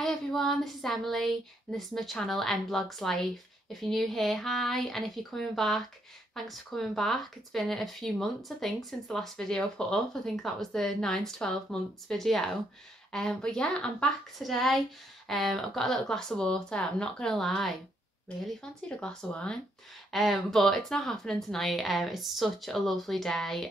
Hi everyone, this is Emily and this is my channel Em Blogs Life. If you're new here, hi, and if you're coming back, thanks for coming back. It's been a few months I think since the last video I put up. I think that was the 9 to 12 months video. Um, but yeah, I'm back today. Um, I've got a little glass of water, I'm not gonna lie, really fancied a glass of wine um but it's not happening tonight um it's such a lovely day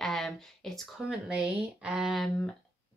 um it's currently um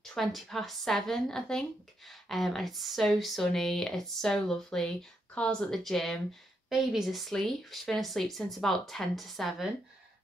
20 past seven I think. Um, and it's so sunny it's so lovely Carl's at the gym baby's asleep she's been asleep since about 10 to 7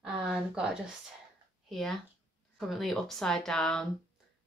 and I've got her just here currently upside down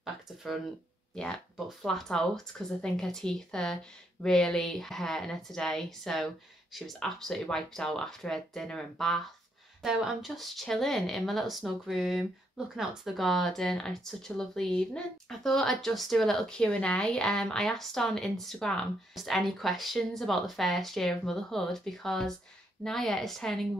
back to front yeah but flat out because I think her teeth are really hurting her today so she was absolutely wiped out after her dinner and bath so I'm just chilling in my little snug room, looking out to the garden and it's such a lovely evening. I thought I'd just do a little Q&A. Um, I asked on Instagram just any questions about the first year of motherhood because Naya is turning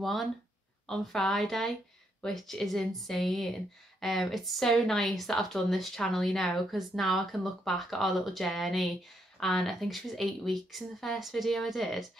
one on Friday, which is insane. Um, it's so nice that I've done this channel, you know, because now I can look back at our little journey and I think she was eight weeks in the first video I did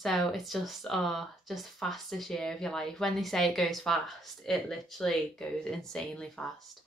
so it's just, oh, just fastest year of your life. When they say it goes fast, it literally goes insanely fast.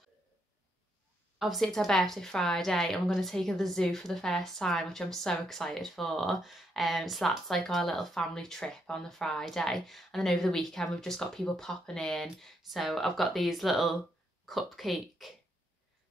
Obviously it's our birthday Friday and we're going to take her to the zoo for the first time, which I'm so excited for. Um, so that's like our little family trip on the Friday. And then over the weekend we've just got people popping in. So I've got these little cupcake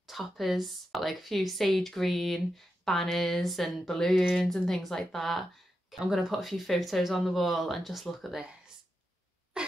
toppers, like a few sage green banners and balloons and things like that. I'm going to put a few photos on the wall and just look at this.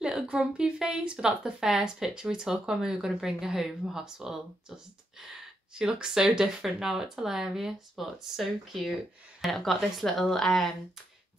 Little grumpy face, but that's the first picture we took when we were going to bring her home from hospital. Just, she looks so different now, it's hilarious, but so cute. And I've got this little um,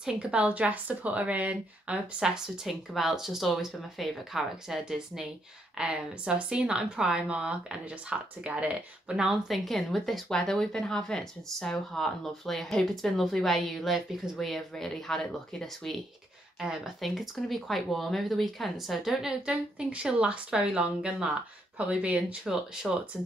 Tinkerbell dress to put her in. I'm obsessed with Tinkerbell. It's just always been my favourite character, Disney. Um, so I've seen that in Primark and I just had to get it. But now I'm thinking with this weather we've been having, it's been so hot and lovely. I hope it's been lovely where you live because we have really had it lucky this week. Um, I think it's going to be quite warm over the weekend, so don't know, don't think she'll last very long in that. Probably be in short, shorts and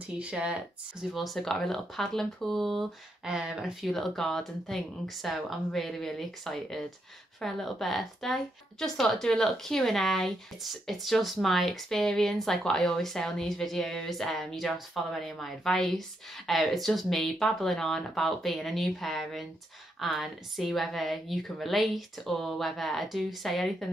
t-shirts because we've also got a little paddling pool um, and a few little garden things. So I'm really, really excited for a little birthday. Just thought I'd do a little Q&A. It's it's just my experience, like what I always say on these videos. Um, you don't have to follow any of my advice. Uh, it's just me babbling on about being a new parent and see whether you can relate or whether I do say anything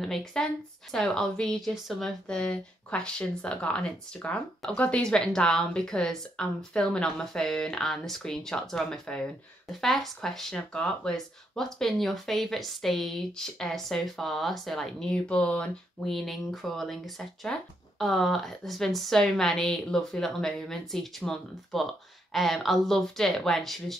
that makes sense. So I'll read you some of the questions that I got on Instagram. I've got these written down because I'm filming on my phone and the screenshots are on my phone. The first question I've got was what's been your favourite stage uh, so far? So like newborn, weaning, crawling, etc. Oh, there's been so many lovely little moments each month, but um, I loved it when she was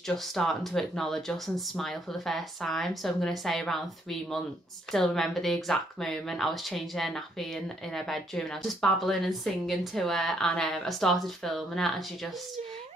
just starting to acknowledge us and smile for the first time. So I'm going to say around three months. Still remember the exact moment I was changing her nappy in, in her bedroom and I was just babbling and singing to her and um, I started filming it and she just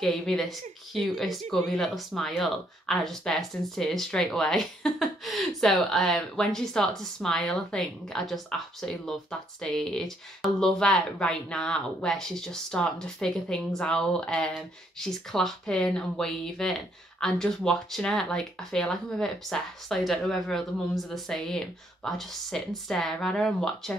gave me this cutest gummy little smile and I just burst into tears straight away. so um, when she started to smile, I think I just absolutely loved that stage. I love her right now where she's just starting to figure things out. Um, she's clapping and waving and just watching it like I feel like I'm a bit obsessed. I don't know whether other mums are the same but I just sit and stare at her and watch her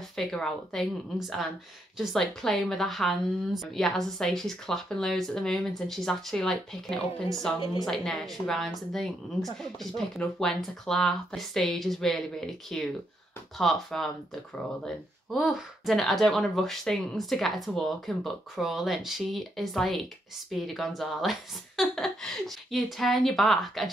figure out things and just like playing with her hands. Um, yeah as I say she's clapping loads at the moment and she's actually like picking it up in songs like nursery rhymes and things. Oh, she's picking up when to clap. The stage is really really cute apart from the crawling Oh, I don't, I don't want to rush things to get her to walking, but crawling, she is like Speedy Gonzales. you turn your back and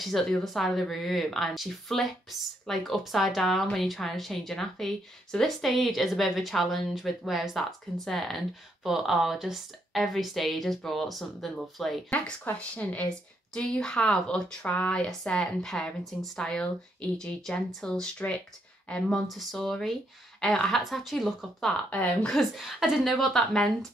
she's at the other side of the room and she flips like upside down when you're trying to change your nappy. So this stage is a bit of a challenge with whereas that's concerned, but oh, just every stage has brought something lovely. Next question is, do you have or try a certain parenting style, e.g. gentle, strict, um, Montessori? Uh, I had to actually look up that because um, I didn't know what that meant,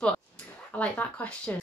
but I like that question.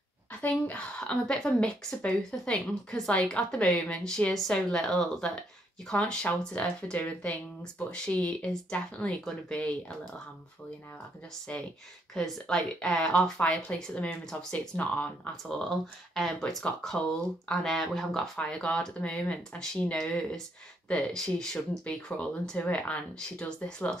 I think I'm a bit of a mix of both, I think, because like at the moment she is so little that you can't shout at her for doing things, but she is definitely going to be a little handful, you know, I can just see. Because, like, uh, our fireplace at the moment, obviously, it's not on at all, um, but it's got coal, and uh, we haven't got a fire guard at the moment, and she knows that she shouldn't be crawling to it, and she does this little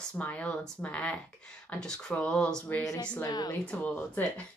smile and smirk and just crawls really slowly no. towards it.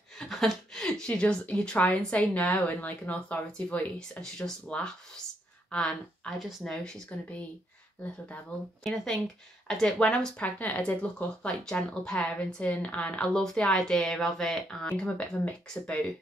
And she just, you try and say no in like an authority voice, and she just laughs and I just know she's going to be a little devil. And I think I did when I was pregnant, I did look up like gentle parenting, and I love the idea of it. I think I'm a bit of a mix of both.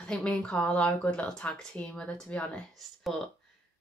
I think me and Carl are a good little tag team with her, to be honest. But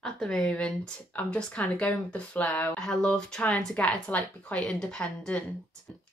at the moment, I'm just kind of going with the flow. I love trying to get her to like be quite independent.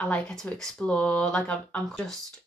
I like her to explore. Like I'm, I'm just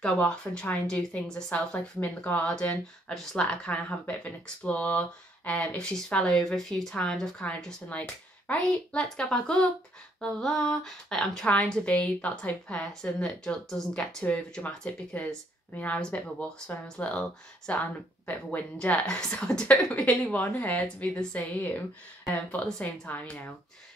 go off and try and do things herself. Like if I'm in the garden, I just let her kind of have a bit of an explore. Um, if she's fell over a few times, I've kind of just been like, right, let's get back up, blah, blah, blah. Like, I'm trying to be that type of person that doesn't get too over dramatic because, I mean, I was a bit of a wuss when I was little, so I'm a bit of a whinger, so I don't really want her to be the same. Um, but at the same time, you know,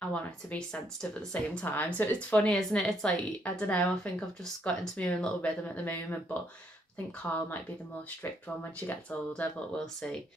I want her to be sensitive at the same time. So it's funny, isn't it? It's like, I don't know, I think I've just got into my own little rhythm at the moment, but I think Carl might be the more strict one when she gets older, but we'll see.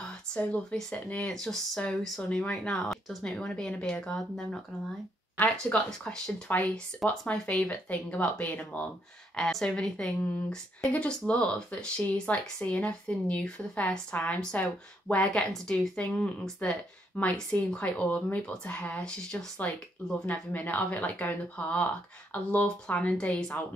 Oh, it's so lovely sitting here. It's just so sunny right now. It does make me want to be in a beer garden though, I'm not going to lie. I actually got this question twice. What's my favourite thing about being a mum? Um, so many things. I think I just love that she's like seeing everything new for the first time. So we're getting to do things that might seem quite ordinary, but to her, she's just like loving every minute of it, like going to the park. I love planning days out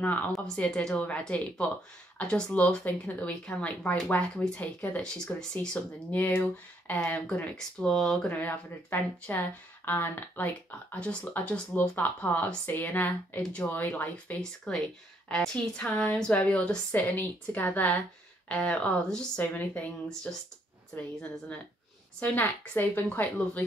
now. Obviously I did already, but I just love thinking at the weekend, like, right, where can we take her that she's going to see something new, um, going to explore, going to have an adventure, and like, I just, I just love that part of seeing her enjoy life, basically. Uh, tea times where we all just sit and eat together. Uh, oh, there's just so many things. Just it's amazing, isn't it? So next, they've been quite lovely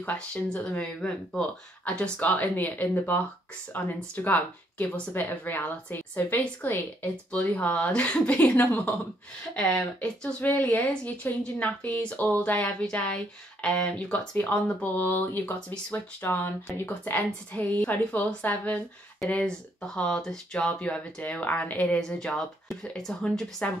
questions at the moment, but I just got in the in the box on Instagram, give us a bit of reality. So basically, it's bloody hard being a mum. Um, it just really is. You're changing nappies all day, every day. Um, you've got to be on the ball. You've got to be switched on. And you've got to entertain 24/7. It is the hardest job you ever do, and it is a job. It's 100%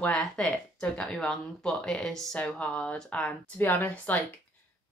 worth it. Don't get me wrong, but it is so hard. And to be honest, like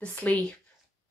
the sleep,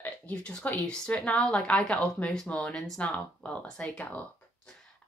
uh, you've just got used to it now. Like I get up most mornings now. Well, I say get up.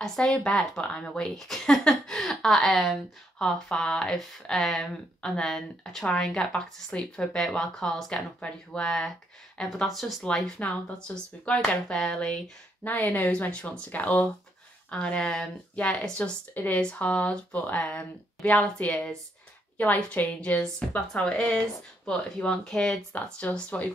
I stay in bed, but I'm awake at um, half five, um, and then I try and get back to sleep for a bit while Carl's getting up ready for work. Um, but that's just life now. That's just we've got to get up early. Naya knows when she wants to get up, and um, yeah, it's just it is hard. But um, reality is your life changes. That's how it is. But if you want kids, that's just what you've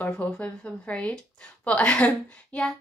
got to put up with, I'm afraid. But um, yeah,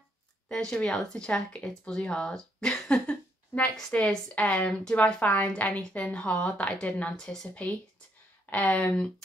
there's your reality check. It's bloody hard. Next is, um, do I find anything hard that I didn't anticipate? Um,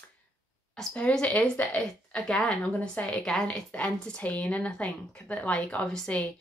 I suppose it is that, it, again, I'm going to say it again, it's the entertaining, I think, that like, obviously,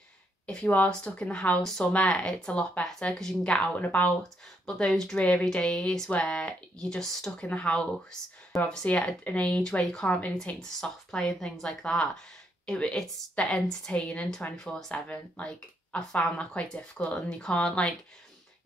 if you are stuck in the house summer it's a lot better because you can get out and about but those dreary days where you're just stuck in the house you're obviously at an age where you can't really take to soft play and things like that it, it's the entertaining 24 7 like i found that quite difficult and you can't like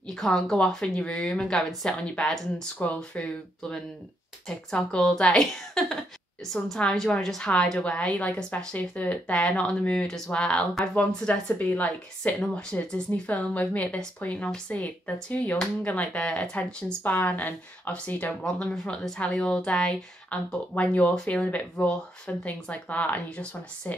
you can't go off in your room and go and sit on your bed and scroll through blooming tiktok all day sometimes you want to just hide away like especially if they're, they're not in the mood as well. I've wanted her to be like sitting and watching a disney film with me at this point and obviously they're too young and like their attention span and obviously you don't want them in front of the telly all day and but when you're feeling a bit rough and things like that and you just want to sit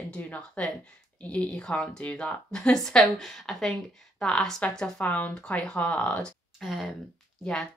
and do nothing you, you can't do that. So i think that aspect i found quite hard. Um yeah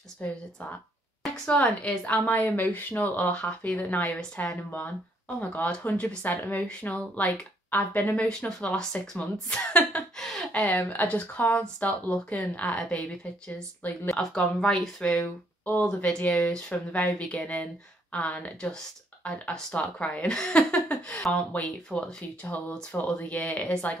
i suppose it's that Next one is Am I emotional or happy that Naya is turning one? Oh my god, 100% emotional. Like, I've been emotional for the last six months. um, I just can't stop looking at her baby pictures. Like, I've gone right through all the videos from the very beginning and just I, I start crying. Can't wait for what the future holds for other years. Like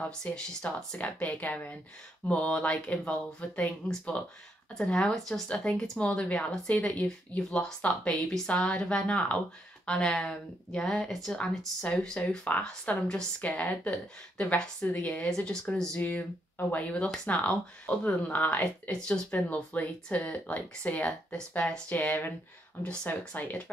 obviously as she starts to get bigger and more like involved with things, but I don't know, it's just I think it's more the reality that you've you've lost that baby side of her now. And um yeah it's just and it's so so fast. And I'm just scared that the rest of the years are just gonna zoom away with us now. Other than that it, it's just been lovely to like see her this first year. And I'm just so excited for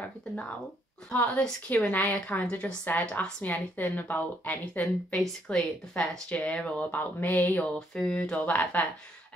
everything now. Part of this Q&A I kind of just said ask me anything about anything basically the first year or about me or food or whatever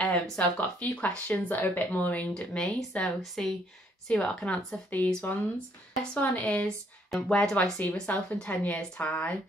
um so I've got a few questions that are a bit more aimed at me so see see what I can answer for these ones this one is um, where do I see myself in 10 years time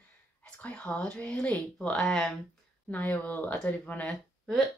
it's quite hard really but um Naya will I don't even want to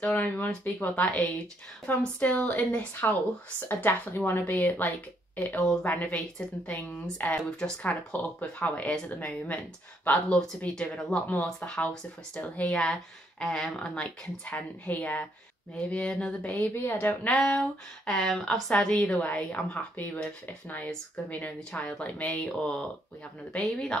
don't even want to speak about that age. If I'm still in this house, I definitely want to be like it all renovated and things. Uh, we've just kind of put up with how it is at the moment. But I'd love to be doing a lot more to the house if we're still here um, and like content here. Maybe another baby, I don't know. Um, I've said either way, I'm happy with if Naya's going to be an only child like me or we have another baby, that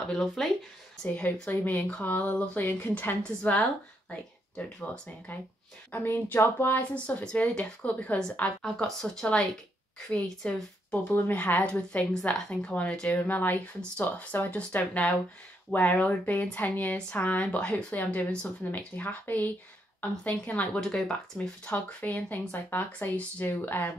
would be lovely. So hopefully me and Carl are lovely and content as well. Like, don't divorce me, okay? I mean, job-wise and stuff, it's really difficult because I've, I've got such a like creative bubble in my head with things that I think I want to do in my life and stuff. So I just don't know where I would be in 10 years time, but hopefully I'm doing something that makes me happy. I'm thinking like, would I go back to my photography and things like that? Because I used to do um,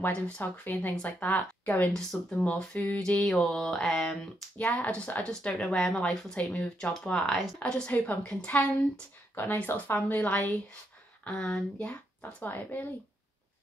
wedding photography and things like that. Go into something more foodie or um, yeah, I just I just don't know where my life will take me with job wise. I just hope I'm content, got a nice little family life, and yeah, that's about it really.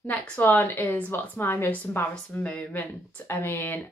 Next one is what's my most embarrassing moment? I mean,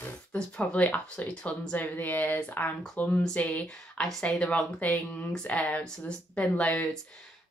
there's probably absolutely tons over the years. I'm clumsy, I say the wrong things, um, so there's been loads.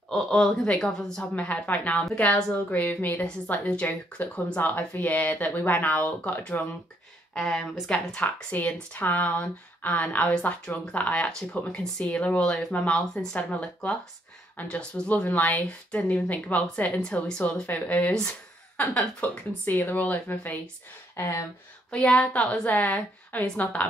All, I can think of off the top of my head right now. The girls will agree with me, this is like the joke that comes out every year that we went out, got drunk, um, was getting a taxi into town and I was that drunk that I actually put my concealer all over my mouth instead of my lip gloss and just was loving life, didn't even think about it until we saw the photos and then put concealer all over my face. Um, but yeah, that was, uh, I mean, it's not that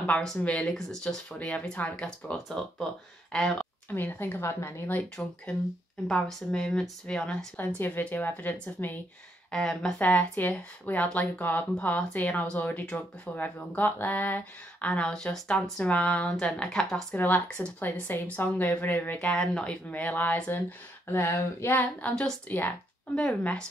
embarrassing really because it's just funny every time it gets brought up. But um, I mean, I think I've had many like drunken, embarrassing moments to be honest. Plenty of video evidence of me um, my 30th, we had like a garden party and I was already drunk before everyone got there and I was just dancing around and I kept asking Alexa to play the same song over and over again, not even realising. And um, yeah, I'm just, yeah, I'm a bit of a mess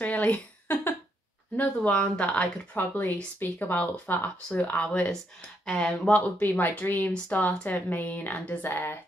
really. Another one that I could probably speak about for absolute hours, um, what would be my dream starter, main and dessert?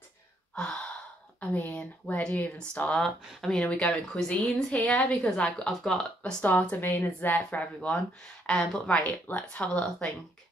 I mean, where do you even start? I mean, are we going cuisines here? Because I've got a starter main is there for everyone. Um, but right, let's have a little think.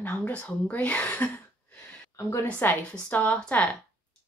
Now I'm just hungry. I'm going to say, for starter,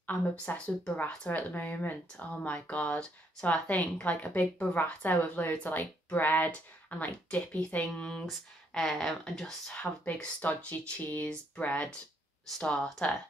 I'm obsessed with burrata at the moment. Oh my god. So I think like a big burrata with loads of like bread and like dippy things um, and just have big stodgy cheese bread starter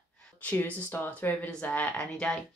choose a starter over dessert any day.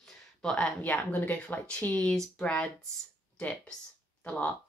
But um, yeah, I'm going to go for like cheese, breads, dips, the lot.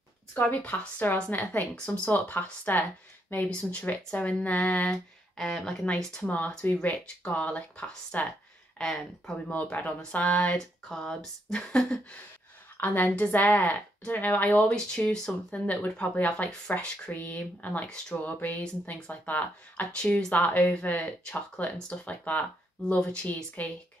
It's got to be pasta, hasn't it, I think? Some sort of pasta, maybe some chorizo in there, um, like a nice tomatoey rich garlic pasta. Um, probably more bread on the side, carbs. and then dessert, I don't know, I always choose something that would probably have like fresh cream and like strawberries and things like that. I'd choose that over chocolate and stuff like that love a cheesecake.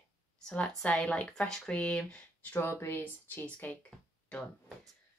So let's say like fresh cream, strawberries, cheesecake, done.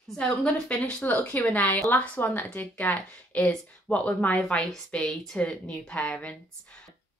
Hmm. So I'm going to finish the little Q&A. The last one that I did get is what would my advice be to new parents?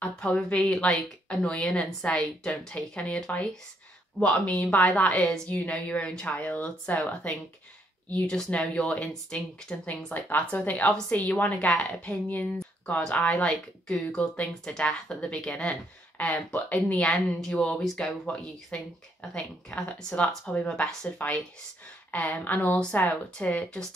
I'd probably be like annoying and say don't take any advice. What I mean by that is you know your own child. So I think you just know your instinct and things like that. So I think obviously you want to get opinions. God, I like Googled things to death at the beginning um, but in the end, you always go with what you think, I think. So that's probably my best advice. Um, and also to just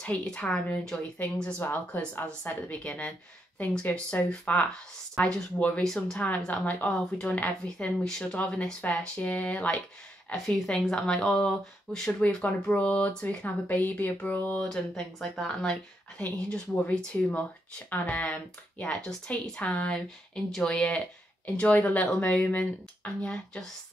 take your time and enjoy things as well, because as I said at the beginning, things go so fast. I just worry sometimes that I'm like, oh, have we done everything we should have in this first year? Like a few things that I'm like, oh, well, should we have gone abroad so we can have a baby abroad and things like that. And like, I think you can just worry too much. And um, yeah, just take your time, enjoy it enjoy the little moment and yeah just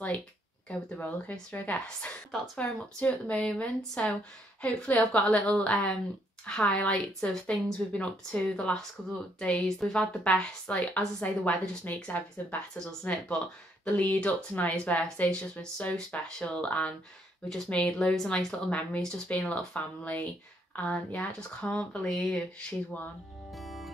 like go with the roller coaster I guess that's where I'm up to at the moment so hopefully I've got a little um highlights of things we've been up to the last couple of days. We've had the best, like as I say, the weather just makes everything better, doesn't it? But the lead up to Naya's birthday has just been so special and we've just made loads of nice little memories just being a little family and yeah I just can't believe she's one.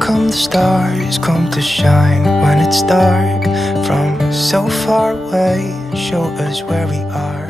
Come the stars come to shine when it's dark from so far away? Show us where we are.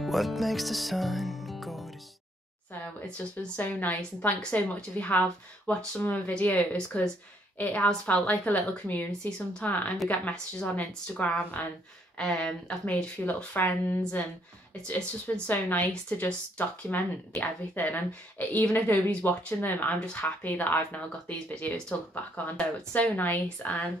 What makes the sun go to So it's just been so nice and thanks so much if you have watched some of my videos because it has felt like a little community sometimes. We get messages on Instagram and um, I've made a few little friends and it's, it's just been so nice to just document everything and even if nobody's watching them I'm just happy that I've now got these videos to look back on. So it's so nice and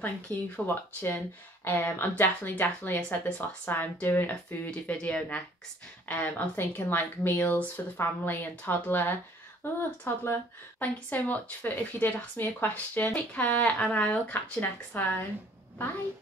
thank you for watching. Um, I'm definitely definitely I said this last time doing a foodie video next. Um, I'm thinking like meals for the family and toddler. Oh toddler. Thank you so much for if you did ask me a question. Take care and I'll catch you next time. Bye